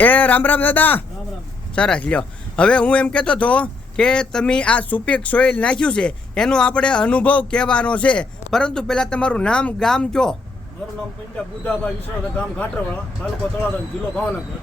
એ રામ રામ દાદા. સરસ લ્યો. હવે હું એમ કહેતો હતો કે તમે આ સુપેક સોઇલ નાખ્યું છે એનો આપણે અનુભવ કહેવાનો છે. પરંતુ પહેલાં તમારું નામ ગામ કયો? મારું નામ પંજાબ બુદ્ધાભાઈ વિશ્વનાથ ગામ ઘાટરવાળા તાલુકો તળાજા જિલ્લો ભાવનગર.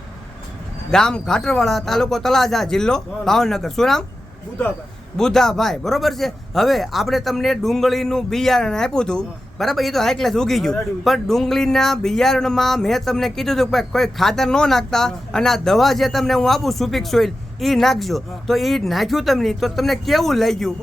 ગામ ઘાટરવાળા તાલુકો તળાજા જિલ્લો ભાવનગર. શું નામ? બુદ્ધાભાઈ. બુધાભાઈ બરોબર છે? હવે આપણે તમને ડુંગળીનું બિયારણ આપ્યું હતું બરાબર? એ તો હાઈ ક્લાસ ઉગી ગયું. પણ ડુંગળીના બિયારણમાં મેં તમને કીધું હતું કે કોઈ ખાતર ન નાખતા અને આ દવા જે તમને હું આપું સુપિક સોઇલ એ નાખજો. તો એ નાખ્યું તમને તો તમને કેવું લઈ ગયું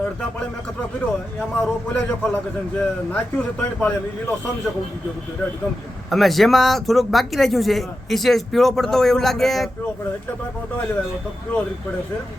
અડધા પાળે મેં કચરો કર્યો એમાં રોપ ઓલે જખો લાગે છે નાખ્યું છે ત્રણ પાળે લીલો સમ છે ઉગી ગયો રેડી કમ્પ્લીટ અમે જેમાં થોડુંક બાકી રાખ્યું છે એ છે પીળો પડતો હોય એવું લાગે. પીળો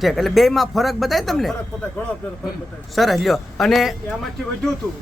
એટલે બે બેમાં ફરક બતાય તમને? સરસ લ્યો. અને એમાંથી વધ્યું હતું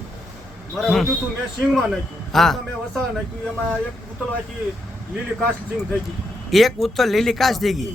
મારે વધ્યું હતું મેં સિંગમાં નાખ્યું. હા. મેં વસાવા નાખ્યું. એમાં એક ઉતલવાથી લીલી કાસ્ટ સિંગ થઈ ગઈ. એક ઉત્તર લીલી કાચ થઈ ગઈ.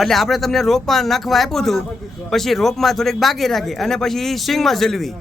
એટલે આપણે તમને રોપમાં નાખવા આપ્યું હતું પછી રોપમાં થોડીક બાકી રાખી અને પછી સિંગમાં જલવી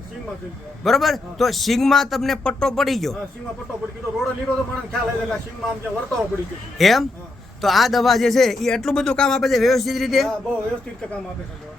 બરોબર? તો સિંગમાં તમને પટ્ટો પડી ગયો. એમ? તો આ દવા જે છે એ એટલું બધું કામ આપે છે વ્યવસ્થિત રીતે?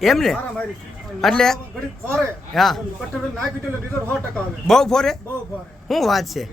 એમ ને. એટલે- હા. બહુ ફોરે? બહુ ફોરે. શું વાત છે?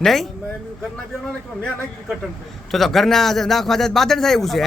નહીં? તો તો ઘરના નાખવા જાય બાદળ થાય એવું છે.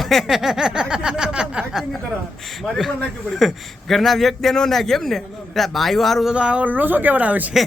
ઘરના વ્યક્તિ નો નાખે એમ ને? ભાઈ બાયું હારું તો આ લોસો કેવડાવે છે.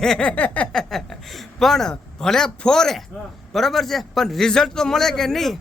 પણ ભલે ફોરે બરોબર છે? પણ રિઝલ્ટ તો મળે કે નહીં?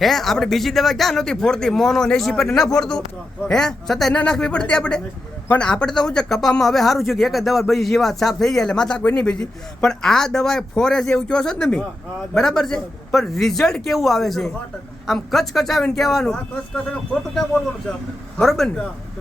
હે આપણે બીજી દવા ક્યાં નહોતી ફોડતી? મોનો નેસી પર ન ફોડતું? હે છતાંય ન નાખવી પડતી આપણે? પણ આપણે તો શું છે કપામાં હવે સારું છે કે એક જ દવા બધી જીવાત સાફ થઈ જાય એટલે માથા કોઈ નહીં બીજી પણ આ દવા ફોરેસ્ટ એવું કહો છો ને તમે? બરાબર છે? પણ રિઝલ્ટ કેવું આવે છે? આમ કચકચાવીને કહેવાનું. ખોટું ક્યાં બોલવાનું છે બરોબર ને?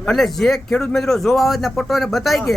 એટલે જે ખેડૂત મિત્રો જોવા આવે ને પટ્ટો એને બતાવી કે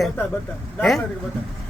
હે?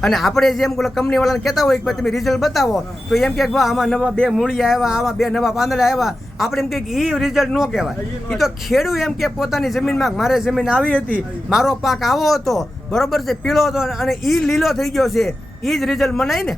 અને આપણે જેમ કંપની વાળાને કહેતા હોય કે તમે રિઝલ્ટ બતાવો તો એમ કે ભાઈ આમાં નવા બે મૂળિયા આવ્યા આવા બે નવા પાંદડા આવ્યા. આપણે એમ કે એ રિઝલ્ટ ન કહેવાય. એ તો ખેડૂત એમ કે પોતાની જમીનમાં મારે જમીન આવી હતી મારો પાક આવો હતો બરોબર છે પીળો હતો અને એ લીલો થઈ ગયો છે. એ જ રિઝલ્ટ મનાય ને?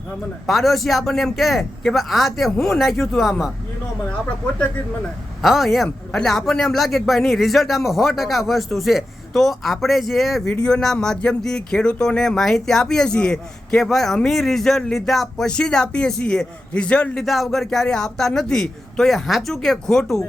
પાડોશી આપણને એમ કહે કે ભાઈ આ તે હું નાખ્યું હતું આમાં? નો મને આપણે પોતે જ મને. હા એમ. એટલે આપણને એમ લાગે કે ભાઈ નહીં રિઝલ્ટ આમાં સો ટકા વસ્તુ છે. તો આપણે જે વિડીયોના માધ્યમથી ખેડૂતોને માહિતી આપીએ છીએ કે ભાઈ અમે રિઝલ્ટ લીધા પછી જ આપીએ છીએ. રિઝલ્ટ લીધા વગર ક્યારેય આપતા નથી. તો એ સાચું કે ખોટું?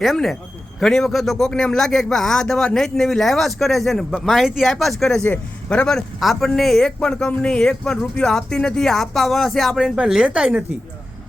એમ ને? ઘણી વખત તો કોકને એમ લાગે કે ભાઈ આ દવા નહીં જ નવી લાવ્યા જ કરે છે ને માહિતી આપ્યા જ કરે છે. બરાબર? આપણને એક પણ કંપની એક પણ રૂપિયો આપતી નથી આપવાવાળા છે આપણે એને લેતાય નથી.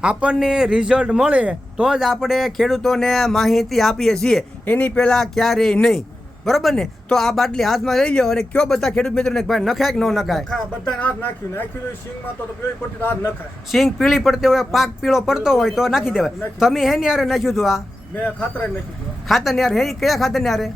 આપણને રિઝલ્ટ મળે તો જ આપણે ખેડૂતોને માહિતી આપીએ છીએ. એની પહેલાં ક્યારેય નહીં. બરાબર ને? તો આ બાટલી હાથમાં લઈ લો અને કયો બધા ખેડૂત મિત્રોને ભાઈ નખાય કે ન નખાય? બધા હાથ નાખ્યું. નાખ્યું સિંગમાં તો તો પીળી પડતી હાથ નખાય. સિંગ પીળી પડતી હોય પાક પીળો પડતો હોય તો નાખી દેવાય. તમે હેની હારે નાખ્યું હતું આ? મેં ખાતરા નાખ્યું ખાતરની હારે કયા ખાતરની હારે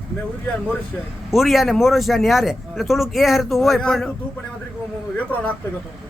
ઉરિયા અને મોરોસિયા. ની હારે એટલે થોડુંક એ હરતું હોય પણ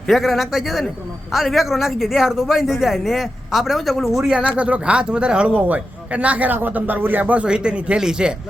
વેકરા નાખતા જશે ને? આ વેકરો નાખી દે દેહાર તો બંધ થઈ જાય ને. આપણે શું છે પેલું ઉરિયા નાખે થોડોક હાથ વધારે હળવો હોય. કે નાખે રાખો તમે તાર ઉરિયા બસો હિતેની થેલી છે.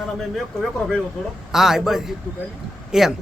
હા, બસ. એમ.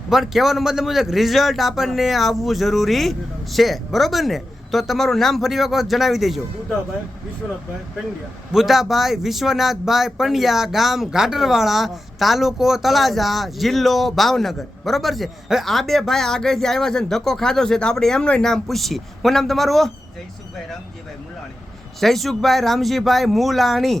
પણ કહેવાનો મતલબ છે રિઝલ્ટ આપણને આવવું જરૂરી છે. બરોબર ને? તો તમારું નામ ફરી વખત જણાવી દેજો. બુદ્ધાભાઈ વિશ્વનાથભાઈ પંડ્યા. બુદ્ધાભાઈ વિશ્વનાથભાઈ પંડ્યા ગામ ઘાટરવાળા તાલુકો તળાજા જિલ્લો ભાવનગર. બરોબર છે? હવે આ બે ભાઈ આગળથી આવ્યા છે ને ધક્કો ખાધો છે તો આપણે એમનું નામ પૂછીએ. કોણ નામ તમારું જયસુખભાઈ રામજીભાઈ મુલાણી. જયસુખભાઈ રામજીભાઈ મુલાણી.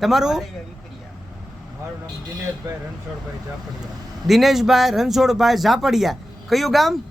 તમારું? દિનેશભાઈ રણછોડભાઈ ઝાપડિયા. દિનેશભાઈ રણછોડભાઈ ઝાપડિયા. કયું ગામ?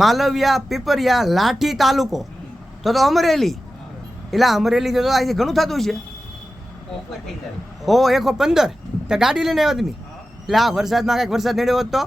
માલવિયા પીપરિયા લાઠી તાલુકો. તો તો અમરેલી. એટલે અમરેલી તો અહીંથી ઘણું થતું છે. ઓ એકો પંદર. તો ગાડી લઈને આવ્યા તમે? એટલે આ વરસાદમાં કાંઈક વરસાદ નડ્યો હોત તો?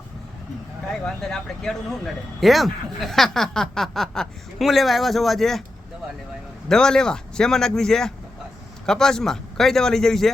એમ? હું લેવા આવ્યા છો આજે? દવા લેવા શેમાં નાખવી છે? કપાસમાં? કઈ દવા લઈ જવી છે?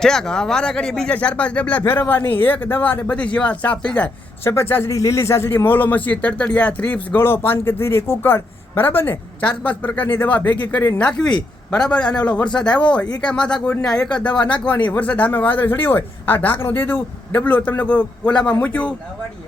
ઠેક વારા ઘડી બીજા ચાર પાંચ ડબલા ફેરવવાની એક દવા ને બધી જીવાત સાફ થઈ જાય. સફેદ સાસડી લીલી સાસડી મોલો મસી તડતડિયા થ્રીપ્સ ગળો પાનકતીરી કુકડ બરાબર ને? ચાર પાંચ પ્રકારની દવા ભેગી કરીને નાખવી બરાબર? અને ઓલો વરસાદ આવ્યો હોય એ કાંઈ માથાકૂટને એક જ દવા નાખવાની. વરસાદ સામે વાદળ ચડી હોય આ ઢાંકણું દીધું ડબલું તમને ઓલામાં મૂક્યું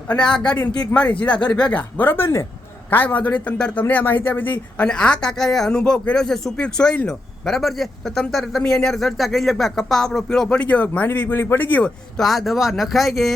અને આ ગાડીને કીક મારી સીધા ઘર ભેગા બરાબર ને? કાંઈ વાંધો નહીં તમ તમને આ માહિતી આપી હતી અને આ કાકાએ અનુભવ કર્યો છે સુપીક સોઇલનો. બરાબર છે? તો તમ તારે તમે એની ચર્ચા કરી લે ભાઈ કપા આપણો પીળો પડી ગયો માંડવી પીળી પડી ગઈ હોય, તો આ દવા નખાય કે?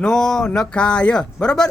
નો નખાય. બરાબર?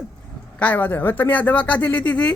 કાંઈ વાંધો હવે તમે આ દવા કાથી લીધી હતી?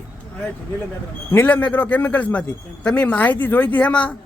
નીલમ એગ્રો કેમિકલ્સમાંથી તમે માહિતી જોઈ હતી એમાં?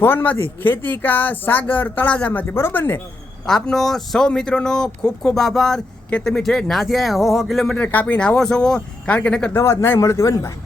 ફોનમાંથી. ખેતી કા સાગર તળાજામાંથી. બરોબર ને? આપનો સૌ મિત્રોનો ખૂબ ખૂબ આભાર કે તમે છે નાથી હો હો, કિલોમીટર કાપીને આવો છો કારણ કે નકર દવા જ નહીં મળતી હોય ને, ભાઈ.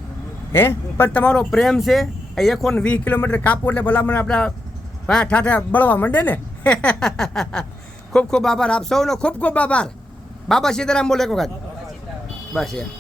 હે? પણ તમારો પ્રેમ છે. એકો ને વીસ કિલોમીટર કાપવું એટલે ભલામણ આપણા ભાઈ ઠાઠા બળવા માંડે ને. ખૂબ ખૂબ આભાર આપ સૌનો ખૂબ ખૂબ આભાર. બાબા સીતારામ બોલે એક વખત. બસ યાર